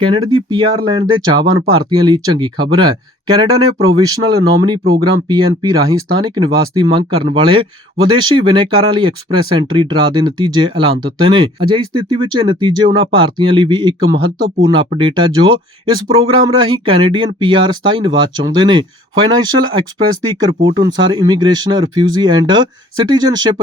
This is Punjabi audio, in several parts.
ਕੈਨੇਡਾ ਦੀ ਪੀਆਰ ਲੈਣ ਦੇ ਚਾਹਵਾਨ ਭਾਰਤੀਆਂ ਲਈ ਚੰਗੀ ਖਬਰ ਹੈ। ਕੈਨੇਡਾ ਨੇ ਪ੍ਰੋਵਿਸ਼ਨਲ ਨੋਮਨੀ ਪ੍ਰੋਗਰਾਮ ਪੀਐਨਪੀ ਰਾਹੀਂ ਸਥਾਨਿਕ ਨਿਵਾਸ ਦੀ ਮੰਗ ਕਰਨ ਵਾਲੇ ਵਿਦੇਸ਼ੀ ਬਿਨੈਕਾਰਾਂ ਲਈ ਐਕਸਪ੍ਰੈਸ ਐਂਟਰੀ ਡਰਾ ਦੇ ਨਤੀਜੇ ਐਲਾਨ ਦਿੱਤੇ ਨੇ। ਅਜਿਹੀ ਸਥਿਤੀ ਵਿੱਚ ਇਹ ਨਤੀਜੇ ਉਹਨਾਂ ਭਾਰਤੀਆਂ ਲਈ ਵੀ ਇੱਕ ਮਹੱਤਵਪੂਰਨ ਅਪਡੇਟ ਹੈ ਜੋ ਇਸ ਪ੍ਰੋਗਰਾਮ ਰਾਹੀਂ ਕੈਨੇਡੀਅਨ ਪੀਆਰ ਸਥਾਈ ਨਿਵਾਸ ਚਾਹੁੰਦੇ ਨੇ। ਫਾਈਨੈਂਸ਼ੀਅਲ ਐਕਸਪ੍ਰੈਸ ਦੀ ਇੱਕ ਰਿਪੋਰਟ ਅਨੁਸਾਰ immigration refugee and citizenship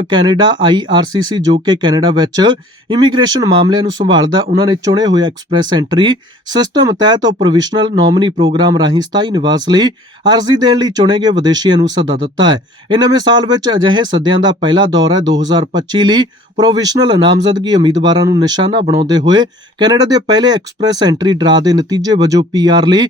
Canada IRCC ਜੋ ਕਿ ਕੈਨੇਡਾ ਵਿੱਚ ਇਮੀਗ੍ਰੇਸ਼ਨ ਮਾਮਲਿਆਂ ਨੂੰ ਸੰਭਾਲਦਾ ਹੈ, ਉਹਨਾਂ ਨੇ ਚੁਣੇ ਹੋਏ ਐਕਸਪ੍ਰੈਸ ਐਂਟਰੀ ਸਿਸਟਮ ਤਹਿਤ ਪ੍ਰੋਵਿਸ਼ਨਲ ਨੋਮਨੀ ਪ੍ਰੋਗਰਾਮ ਰਾਹੀਂ ਸਥਾਈ ਨਿਵਾਸ ਲਈ ਅਰਜ਼ੀ ਦੇਣ ਲਈ ਚੁਣੇ ਗਏ ਵਿਦੇਸ਼ੀਆਂ ਨੂੰ ਸੱਦਾ ਦਿੱਤਾ ਹੈ। ਇਹ ਨਵੇਂ ਸਾਲ ਵਿੱਚ ਅਜਿਹੇ ਸੱਦਿਆਂ ਦਾ ਪਹਿਲਾ ਦੌਰ ਹੈ। 2025 ਲਈ ਪ੍ਰੋਵਿਸ਼ਨਲ ਨਾਮਜ਼ਦਗੀ ਉਮੀਦਵਾਰਾਂ ਨੂੰ ਨਿਸ਼ਾਨਾ ਬਣਾਉਂਦੇ ਹੋਏ ਕੈਨੇਡਾ ਦੇ ਪਹਿਲੇ ਐਕਸਪ੍ਰੈਸ ਐਂਟਰੀ ਡਰਾ ਦੇ ਨਤੀਜੇ ਵਜੋਂ ਪੀਆਰ ਲਈ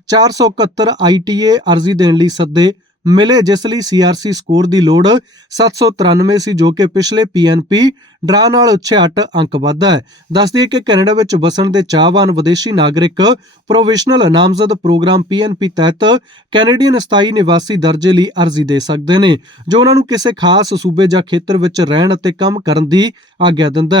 471 ਆਈਟੀਏ ਅਰਜ਼ੀ ਦੇਣ ਲਈ ਸੱਦੇ ਮਿਲੇ, ਜਿਸ ਲਈ ਸੀਆਰਸੀ ਸਕੋਰ ਦੀ ਲੋੜ 793 ਸੀ ਜੋ ਕਿ ਪਿਛਲੇ ਪੀਐਨਪੀ ਡਰਾ ਨਾਲ 68 ਅੰਕ ਵੱਧਾ ਹੈ। ਦੱਸਦੀ ਹੈ ਕਿ ਕੈਨੇਡਾ ਵਿੱਚ ਵਸਣ ਦੇ ਚਾਹਵਾਨ ਵਿਦੇਸ਼ੀ ਨਾਗਰਿਕ ਪ੍ਰੋਵਿਸ਼ਨਲ ਨਾਮਜ਼ਦ ਪ੍ਰੋਗਰਾਮ ਪੀਐਨਪੀ ਤਹਿਤ ਕੈਨੇਡੀਅਨ ਸਥਾਈ ਨਿਵਾਸੀ ਦਰਜੇ ਲਈ ਅਰਜ਼ੀ ਦੇ ਸਕਦੇ ਨੇ, ਜੋ ਉਹਨਾਂ ਨੂੰ ਕਿਸੇ ਖਾਸ ਸੂਬੇ ਜਾਂ ਖੇਤਰ ਵਿੱਚ ਰਹਿਣ ਅਤੇ ਕੰਮ ਕਰਨ ਦੀ ਆਗਿਆ ਦਿੰਦਾ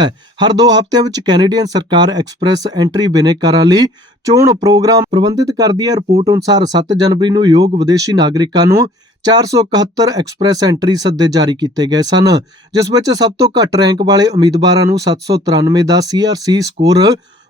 ਹੈ। ਹਰ ਦੋ ਹਫ਼ਤਿਆਂ ਵਿੱਚ ਕੈਨੇਡੀਅਨ ਸਰਕਾਰ ਐਕਸਪ੍ਰੈਸ ਐਂਟਰੀ ਬਿਨੇਕਾਰਾਂ ਲਈ ਚੋਣ ਪ੍ਰੋਗਰਾਮ ਪ੍ਰਬੰਧਿਤ ਕਰਦੀ ਹੈ। ਰਿਪੋਰਟ ਅਨੁਸਾਰ 7 ਜਨਵਰੀ ਨੂੰ ਯੋਗ ਵਿਦੇਸ਼ੀ ਨਾਗਰਿਕਾਂ ਨੂੰ 471 ਐਕਸਪ੍ਰੈਸ ਐਂਟਰੀ ਸੱਦੇ ਜਾਰੀ ਕੀਤੇ ਗਏ ਸਨ, ਜਿਸ ਵਿੱਚ ਸਭ ਤੋਂ ਘੱਟ ਰੈਂਕ ਵਾਲੇ ਉਮੀਦਵਾਰਾਂ ਨੂੰ 793 ਦਾ ਸੀਆਰਸੀ ਸਕੋਰ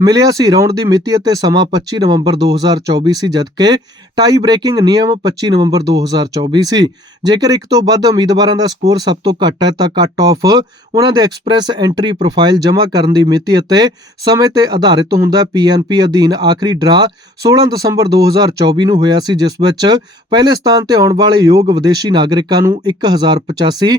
ਮਿਲਿਆ ਸੀ ਰਾਉਂਡ ਦੀ ਮਿਤੀ ਅਤੇ ਸਮਾਂ 25 ਨਵੰਬਰ 2024 ਸੀ, ਜਦਕਿ ਟਾਈ ਬ੍ਰੇਕਿੰਗ ਨਿਯਮ 25 ਨਵੰਬਰ 2024 ਸੀ। ਜੇਕਰ ਇੱਕ ਤੋਂ ਵੱਧ ਉਮੀਦਵਾਰਾਂ ਦਾ ਸਕੋਰ ਸਭ ਤੋਂ ਘੱਟ ਹੈ, ਤਾਂ ਕੱਟ ਆਫ ਉਹਨਾਂ ਦੇ ਐਕਸਪ੍ਰੈਸ ਐਂਟਰੀ ਪ੍ਰੋਫਾਈਲ ਜਮ੍ਹਾਂ ਕਰਨ ਦੀ ਮਿਤੀ ਅਤੇ ਸਮੇਂ ਤੇ ਆਧਾਰਿਤ ਹੁੰਦਾ ਪੀਐਨਪੀ ਅਧੀਨ ਆਖਰੀ ਡਰਾ 16 ਦਸੰਬਰ 2024 ਨੂੰ ਹੋਇਆ ਸੀ, ਜਿਸ ਵਿੱਚ ਪਹਿਲੇ ਸਥਾਨ ਤੇ ਆਉਣ ਵਾਲੇ ਯੋਗ ਵਿਦੇਸ਼ੀ ਨਾਗਰਿਕਾਂ ਨੂੰ 1085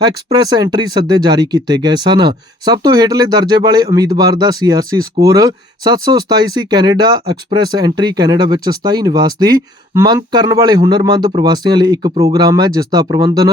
ਐਕਸਪ੍ਰੈਸ ਐਂਟਰੀ ਸੱਦੇ ਜਾਰੀ ਕੀਤੇ ਗਏ ਸਨ। ਸਭ ਤੋਂ ਹੇਠਲੇ ਦਰਜੇ ਵਾਲੇ ਉਮੀਦਵਾਰ ਦਾ ਸੀਆਰਸੀ ਸਕੋਰ 727 ਸੀ ਕੈਨੇਡਾ ਐਕਸਪ੍ਰੈਸ ਐਂਟਰੀ ਕੈਨੇਡਾ ਵਿੱਚ ਸਥਾਈ ਨਿਵਾਸ ਦੀ ਮੰਗ ਕਰਨ ਵਾਲੇ ਹੁਨਰਮੰਦ ਪ੍ਰਵਾਸੀਆਂ ਲਈ ਇੱਕ ਪ੍ਰੋਗਰਾਮ ਹੈ, ਜਿਸ ਦਾ ਪ੍ਰਬੰਧਨ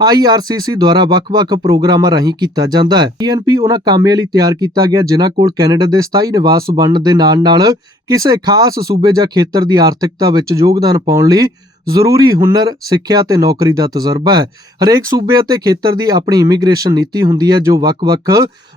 ਆਈਆਰਸੀਸੀ ਦੁਆਰਾ ਵੱਖ-ਵੱਖ ਪ੍ਰੋਗਰਾਮਾਂ ਰਾਹੀਂ ਕੀਤਾ ਜਾਂਦਾ ਹੈ। ਪੀਐਨਪੀ ਉਹਨਾਂ ਕਾਮਿਆਂ ਲਈ ਤਿਆਰ ਕੀਤਾ ਗਿਆ, ਜਿਨ੍ਹਾਂ ਕੋਲ ਕੈਨੇਡਾ ਦੇ ਸਥਾਈ ਨਿਵਾਸ ਬਣਨ ਦੇ ਨਾਲ-ਨਾਲ ਕਿਸੇ ਖਾਸ ਸੂਬੇ ਜਾਂ ਖੇਤਰ ਦੀ ਆਰਥਿਕਤਾ ਵਿੱਚ ਯੋਗਦਾਨ ਪਾਉਣ ਲਈ ਜ਼ਰੂਰੀ ਹੁਨਰ, ਸਿੱਖਿਆ ਤੇ ਨੌਕਰੀ ਦਾ ਤਜਰਬਾ ਹੈ। ਹਰੇਕ ਸੂਬੇ ਅਤੇ ਖੇਤਰ ਦੀ ਆਪਣੀ ਇਮੀਗ੍ਰੇਸ਼ਨ ਨੀਤੀ ਹੁੰਦੀ ਹੈ, ਜੋ ਵੱਖ-ਵੱਖ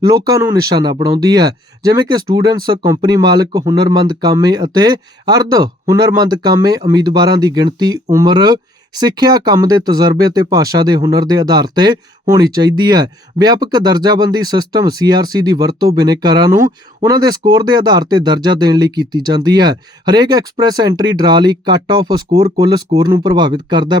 ਲੋਕਾਂ ਨੂੰ ਨਿਸ਼ਾਨਾ ਬਣਾਉਂਦੀ ਹੈ। ਜਿਵੇਂ ਕਿ ਸਟੂਡੈਂਟਸ, ਕੰਪਨੀ ਮਾਲਕ, ਹੁਨਰਮੰਦ ਕਾਮੇ ਅਤੇ ਅਰਧ ਹੁਨਰਮੰਦ ਕਾਮੇ ਉਮੀਦਵਾਰਾਂ ਦੀ ਗਿਣਤੀ, ਉਮਰ ਸਿੱਖਿਆ ਕੰਮ ਦੇ ਤਜਰਬੇ ਤੇ ਭਾਸ਼ਾ ਦੇ ਹੁਨਰ ਦੇ ਆਧਾਰ ਤੇ ਹੋਣੀ ਚਾਹੀਦੀ ਹੈ। ਵਿਆਪਕ ਦਰਜਾਬੰਦੀ ਸਿਸਟਮ ਸੀਆਰਸੀ ਦੀ ਵਰਤੋਂ ਬਿਨੇਕਾਰਾਂ ਨੂੰ ਉਹਨਾਂ ਦੇ ਸਕੋਰ ਦੇ ਆਧਾਰ ਤੇ ਦਰਜਾ ਦੇਣ ਲਈ ਕੀਤੀ ਜਾਂਦੀ ਹੈ। ਹਰੇਕ ਐਕਸਪ੍ਰੈਸ ਐਂਟਰੀ ਡਰਾ ਲਈ ਕੱਟ ਆਫ ਸਕੋਰ ਕੁੱਲ ਸਕੋਰ ਨੂੰ ਪ੍ਰਭਾਵਿਤ ਕਰਦਾ ਹੈ,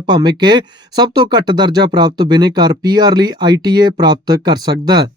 ਭਾਵੇਂ ਕਿ ਸਭ ਤੋਂ ਘੱਟ ਦਰਜਾ ਪ੍ਰਾਪਤ ਬਿਨੇਕਾਰ ਪੀਆਰ ਲਈ ਆਈਟੀਏ ਪ੍ਰਾਪਤ ਕਰ ਸਕਦਾ ਹੈ।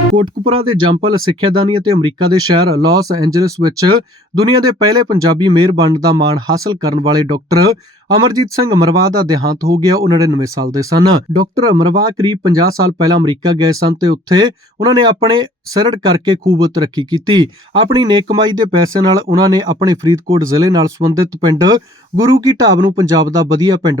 ਕੋਟਕਪੁਰਾ ਦੇ ਜੰਪਲ ਸਿੱਖਿਆਦਾਨੀ ਅਤੇ ਅਮਰੀਕਾ ਦੇ ਸ਼ਹਿਰ ਲਾਸ ਐਂਜਲਸ ਵਿੱਚ ਦੁਨੀਆ ਦੇ ਪਹਿਲੇ ਪੰਜਾਬੀ ਮੇਅਰ ਬਣਨ ਦਾ ਮਾਣ ਹਾਸਲ ਕਰਨ ਵਾਲੇ ਡਾਕਟਰ ਅਮਰਜੀਤ ਸਿੰਘ ਅਮਰਵਾ ਦਾ ਦੇਹਾਂਤ ਹੋ ਗਿਆ, ਉਹ 99 ਸਾਲ ਦੇ ਸਨ। ਡਾਕਟਰ ਮਰਵਾ ਕਰੀਬ 50 ਸਾਲ ਪਹਿਲਾਂ ਅਮਰੀਕਾ ਗਏ ਸਨ ਤੇ ਉੱਥੇ ਉਹਨਾਂ ਨੇ ਆਪਣੇ ਸਰੜ ਕਰਕੇ ਖੂਬ ਤਰੱਕੀ ਕੀਤੀ। ਆਪਣੀ ਨੇਕ ਕਮਾਈ ਦੇ ਪੈਸੇ ਨਾਲ ਉਹਨਾਂ ਨੇ ਆਪਣੇ ਫਰੀਦਕੋਟ ਜ਼ਿਲ੍ਹੇ ਨਾਲ ਸੰਬੰਧਿਤ ਪਿੰਡ ਗੁਰੂ ਕੀ ਢਾਬ ਨੂੰ ਪੰਜਾਬ ਦਾ ਵਧੀਆ ਪਿੰਡ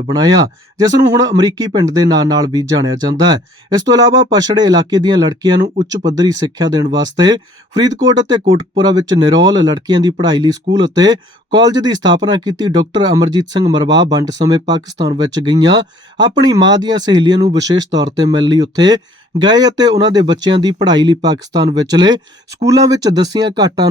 ਬਣਾਇਆ, ਜਿਸ ਨੂੰ ਹੁਣ ਅਮਰੀਕੀ ਪਿੰਡ ਦੇ ਨਾਂ ਨਾਲ ਵੀ ਜਾਣਿਆ ਜਾਂਦਾ ਹੈ। ਇਸ ਤੋਂ ਇਲਾਵਾ ਪਛੜੇ ਇਲਾਕੇ ਦੀਆਂ ਲੜਕੀਆਂ ਨੂੰ ਉੱਚ ਪੱਧਰੀ ਸਿੱਖਿਆ ਦੇਣ ਵਾਸਤੇ ਫਰੀਦਕੋਟ ਅਤੇ ਕੋਟਕਪੁਰਾ ਵਿੱਚ ਨਿਰੋਲ ਲੜਕੀਆਂ ਦੀ ਪੜ੍ਹਾਈ ਲਈ ਸਕੂਲ ਅਤੇ ਕਾਲਜ ਦੀ ਸਥਾਪਨਾ ਕੀਤੀ ਡਾਕਟਰ ਅਮਰਜੀਤ ਸਿੰਘ ਮਰਵਾ ਵੰਡ ਸਮੇਂ ਪਾਕਿਸਤਾਨ ਵਿੱਚ ਗਈਆਂ। ਆਪਣੀ ਮਾਂ ਦੀਆਂ ਸਹੇਲੀਆਂ ਨੂੰ ਵਿਸ਼ੇਸ਼ ਤੌਰ ਤੇ ਮਿਲਣ ਲਈ ਉੱਥੇ ਗਏ ਅਤੇ ਉਹਨਾਂ ਦੇ ਬੱਚਿਆਂ ਦੀ ਪੜ੍ਹਾਈ ਲਈ ਪਾਕਿਸਤਾਨ ਵਿਚਲੇ ਸਕੂਲਾਂ ਵਿੱਚ ਦਸੀਆਂ ਘਾਟਾਂ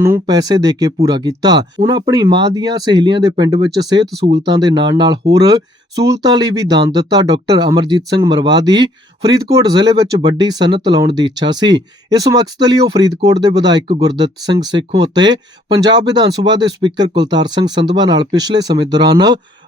ਨੂੰ ਪੈਸੇ ਦੇ ਕੇ ਪੂਰਾ ਕੀਤਾ। ਉਹਨਾਂ ਆਪਣੀ ਮਾਂ ਦੀਆਂ ਸਹੇਲੀਆਂ ਦੇ ਪਿੰਡ ਵਿੱਚ ਸਿਹਤ ਸਹੂਲਤਾਂ ਦੇ ਨਾਲ-ਨਾਲ ਹੋਰ ਸਹੂਲਤਾਂ ਲਈ ਵੀ ਦਾਨ ਦਿੱਤਾ। ਡਾਕਟਰ ਅਮਰਜੀਤ ਸਿੰਘ ਮਰਵਾ ਦੀ ਫਰੀਦਕੋਟ ਜ਼ਿਲ੍ਹੇ ਵਿੱਚ ਵੱਡੀ ਸਨਅਤ ਲਾਉਣ ਦੀ ਇੱਛਾ ਸੀ। ਇਸ ਮਕਸਦ ਲਈ ਉਹ ਫਰੀਦਕੋਟ ਦੇ ਵਿਧਾਇਕ ਗੁਰਦਿੱਤ ਸਿੰਘ ਸੇਖੋਂ ਅਤੇ ਪੰਜਾਬ ਵਿਧਾਨ ਸਭਾ ਦੇ ਸਪੀਕਰ ਕੁਲਤਾਰ ਸਿੰਘ ਸੰਧਵਾ ਨਾਲ ਪਿਛਲੇ ਸਮੇਂ ਦੌਰਾਨ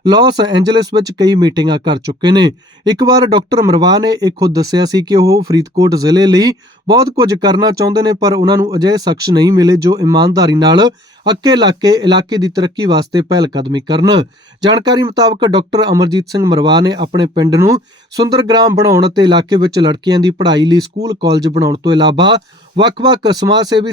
ਲਾਸ ਐਂਜਲਸ ਵਿੱਚ ਕਈ ਮੀਟਿੰਗਾਂ ਕਰ ਚੁੱਕੇ ਨੇ। ਇੱਕ ਵਾਰ ਡਾਕਟਰ ਮਰਵਾ ਨੇ ਇਹ ਖੁਦ ਦੱਸਿਆ ਸੀ ਕਿ ਉਹ ਫਰੀਦਕੋਟ ਜ਼ਿਲ੍ਹੇ ਲਈ ਬਹੁਤ ਕੁਝ ਕਰਨਾ ਚਾਹੁੰਦੇ ਨੇ, ਪਰ ਉਹਨਾਂ ਨੂੰ ਅਜਿਹੇ ਸ਼ਖਸ ਨਹੀਂ ਮਿਲੇ ਜੋ ਇਮਾਨਦਾਰੀ ਨਾਲ ਅੱਕੇ ਇਲਾਕੇ ਇਲਾਕੇ ਦੀ ਤਰੱਕੀ ਵਾਸਤੇ ਪਹਿਲ ਕਦਮੀ ਕਰਨ। ਜਾਣਕਾਰੀ ਮੁਤਾਬਕ ਡਾਕਟਰ ਅਮਰਜੀਤ ਸਿੰਘ ਮਰਵਾ ਨੇ ਆਪਣੇ ਪਿੰਡ ਨੂੰ ਸੁੰਦਰਗ੍ਰਾਮ ਬਣਾਉਣ ਅਤੇ ਇਲਾਕੇ ਵਿੱਚ ਲੜਕੀਆਂ ਦੀ ਪੜ੍ਹਾਈ ਲਈ ਸਕੂਲ, ਕਾਲਜ ਬਣਾਉਣ ਤੋਂ ਇਲਾਵਾ ਵੱਖ-ਵੱਖ ਸਮਾਜ ਸੇਵੀ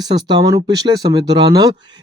ਸੰਸਥਾਵਾਂ ਨੂੰ ਪਿਛਲੇ ਸਮੇਂ ਦੌਰਾਨ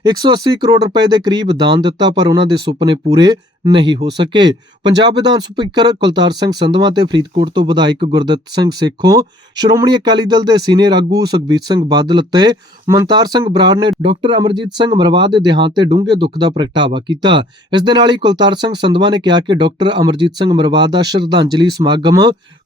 180 ਕਰੋੜ ਰੁਪਏ ਦੇ ਕਰੀਬ ਦਾਨ ਦਿੱਤਾ, ਪਰ ਉਹਨਾਂ ਦੇ ਸੁਪਨੇ ਪੂਰੇ ਨਹੀਂ ਹੋ ਸਕੇ। ਪੰਜਾਬ ਵਿਧਾਨ ਸਪੀਕਰ ਕੁਲਤਾਰ ਸਿੰਘ ਸੰਧਵਾ ਤੇ ਫਰੀਦਕੋਟ ਤੋਂ ਵਿਧਾਇਕ ਗੁਰਦਿੱਤ ਸਿੰਘ ਸੇਖੋਂ ਸ਼੍ਰੋਮਣੀ ਅਕਾਲੀ ਦਲ ਦੇ ਸੀਨੀਅਰ ਆਗੂ ਸੁਖਬੀਰ ਸਿੰਘ ਬਾਦਲ ਅਤੇ ਮਨਤਾਰ ਸਿੰਘ ਬਰਾੜ ਨੇ ਡਾਕਟਰ ਅਮਰਜੀਤ ਸਿੰਘ ਮਰਵਾ ਦੇ ਦੇਹਾਂਤ ਤੇ ਡੂੰਘੇ ਦੁੱਖ ਦਾ ਪ੍ਰਗਟਾਵਾ ਕੀਤਾ। ਇਸ ਦੇ ਨਾਲ ਹੀ ਕੁਲਤਾਰ ਸਿੰਘ ਸੰਧਵਾ ਨੇ ਕਿਹਾ ਕਿ ਡਾਕਟਰ ਅਮਰਜੀਤ ਸਿੰਘ ਮਰਵਾ ਦਾ ਸ਼ਰਧਾਂਜਲੀ ਸਮਾਗਮ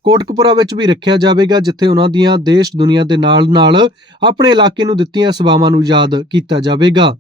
ਕੋਟਕਪੁਰਾ ਵਿੱਚ ਵੀ ਰੱਖਿਆ ਜਾਵੇਗਾ, ਜਿੱਥੇ ਉਹਨਾਂ ਦੀਆਂ ਦੇਸ਼ ਦੁਨੀਆ ਦੇ ਨਾਲ ਨਾਲ ਆਪਣੇ ਇਲਾਕੇ ਨੂੰ ਦਿੱਤੀਆਂ ਸੇਵਾਵਾਂ ਨੂੰ ਯਾਦ ਕੀਤਾ ਜਾਵੇਗਾ।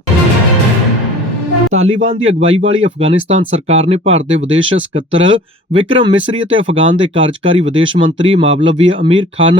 ਤਾਲਿਬਾਨ ਦੀ ਅਗਵਾਈ ਵਾਲੀ ਅਫਗਾਨਿਸਤਾਨ ਸਰਕਾਰ ਨੇ ਭਾਰਤ ਦੇ ਵਿਦੇਸ਼ ਸਕੱਤਰ ਵਿਕਰਮ ਮਿਸਰੀ ਅਤੇ ਅਫਗਾਨ ਦੇ ਕਾਰਜਕਾਰੀ ਵਿਦੇਸ਼ ਮੰਤਰੀ ਮਾਵਲਵੀ ਅਮੀਰ ਖਾਨ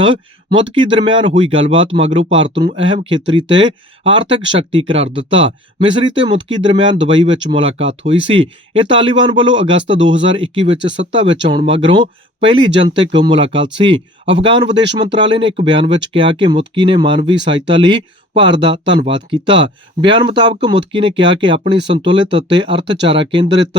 ਮੁਤਕੀ ਦਰਮਿਆਨ ਹੋਈ ਗੱਲਬਾਤ, ਮਗਰੋਂ ਭਾਰਤ ਨੂੰ ਅਹਿਮ ਖੇਤਰੀ ਤੇ ਆਰਥਿਕ ਸ਼ਕਤੀ ਕਰਾਰ ਦਿੱਤਾ। ਮਿਸਰੀ ਤੇ ਮੁਤਕੀ ਦਰਮਿਆਨ ਦੁਬਈ ਵਿੱਚ ਮੁਲਾਕਾਤ ਹੋਈ ਸੀ। ਇਹ ਤਾਲਿਬਾਨ ਵੱਲੋਂ ਅਗਸਤ 2021 ਵਿੱਚ ਸੱਤਾ ਵਿੱਚ ਆਉਣ ਮਗਰੋਂ ਪਹਿਲੀ ਜਨਤਕ ਮੁਲਾਕਾਤ ਸੀ। ਅਫਗਾਨ ਵਿਦੇਸ਼ ਮੰਤਰਾਲੇ ਨੇ ਇੱਕ ਬਿਆਨ ਵਿੱਚ ਕਿਹਾ ਕਿ ਮੁਤਕੀ ਨੇ ਮਾਨਵੀ ਸਹਾਇਤਾ ਲਈ ਭਾਰ ਦਾ ਧੰਨਵਾਦ ਕੀਤਾ। ਬਿਆਨ ਮੁਤਾਬਕ ਮੁਤਕੀ ਨੇ ਕਿਹਾ ਕਿ ਆਪਣੀ ਸੰਤੁਲਿਤ ਅਤੇ ਅਰਥਚਾਰਾ ਕੇਂਦਰਿਤ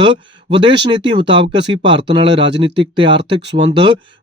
ਵਿਦੇਸ਼ ਨੀਤੀ ਮੁਤਾਬਕ ਅਸੀਂ ਭਾਰਤ ਨਾਲ ਰਾਜਨੀਤਿਕ ਤੇ ਆਰਥਿਕ ਸੰਬੰਧ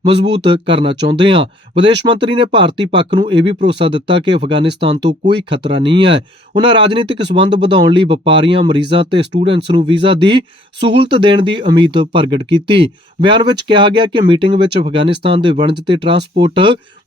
ਮਜ਼ਬੂਤ ਕਰਨਾ ਚਾਹੁੰਦੇ ਹਾਂ। ਵਿਦੇਸ਼ ਮੰਤਰੀ ਨੇ ਭਾਰਤੀ ਪੱਖ ਨੂੰ ਇਹ ਵੀ ਭਰੋਸਾ ਦਿੱਤਾ ਕਿ ਅਫਗਾਨਿਸਤਾਨ ਤੋਂ ਕੋਈ ਖਤਰਾ ਨਹੀਂ ਹੈ। ਉਹਨਾਂ ਰਾਜਨੀਤਿਕ ਸੰਬੰਧ ਵਧਾਉਣ ਲਈ ਵਪਾਰੀਆਂ, ਮਰੀਜ਼ਾਂ ਤੇ ਸਟੂਡੈਂਟਸ ਨੂੰ ਵੀਜ਼ਾ ਦੀ ਸਹੂਲਤ ਦੇਣ ਦੀ ਉਮੀਦ ਪ੍ਰਗਟ ਕੀਤੀ। ਬਿਆਨ ਵਿੱਚ ਕਿਹਾ ਗਿਆ ਕਿ ਮੀਟਿੰਗ ਵਿੱਚ ਅਫਗਾਨਿਸਤਾਨ ਦੇ ਵਣਜ ਤੇ ਟਰਾਂਸਪੋਰਟ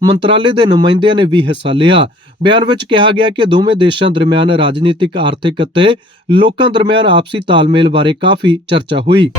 ਮੰਤਰਾਲੇ ਦੇ ਨੁਮਾਇੰਦਿਆਂ ਨੇ ਵੀ ਹਿੱਸਾ ਲਿਆ। ਬਿਆਨ ਵਿੱਚ ਕਿਹਾ ਗਿਆ ਕਿ ਦੋਵੇਂ ਦੇਸ਼ਾਂ ਦਰਮਿਆਨ ਰਾਜਨੀਤਿਕ, ਆਰਥਿਕ ਅਤੇ ਲੋਕਾਂ ਦਰਮਿਆਨ ਆਪਸੀ ਤਾਲਮੇਲ ਬਾਰੇ ਕਾਫੀ ਚਰਚਾ ਹੋਈ।